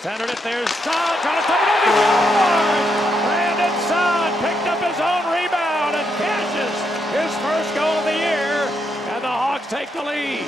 Centered it, there's Saad trying to throw it. Scores! Brandon Saad picked up his own rebound and cashes his first goal of the year, and the Hawks take the lead.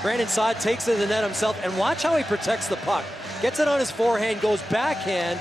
Brandon Saad takes it to the net himself, and watch how he protects the puck. Gets it on his forehand, goes backhand,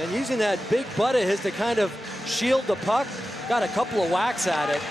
and using that big butt of his to kind of shield the puck, got a couple of whacks at it.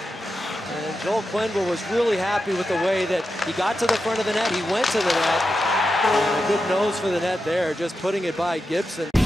And Joel Quenneville was really happy with the way that he got to the front of the net, he went to the net, and good nose for the net there, just putting it by Gibson.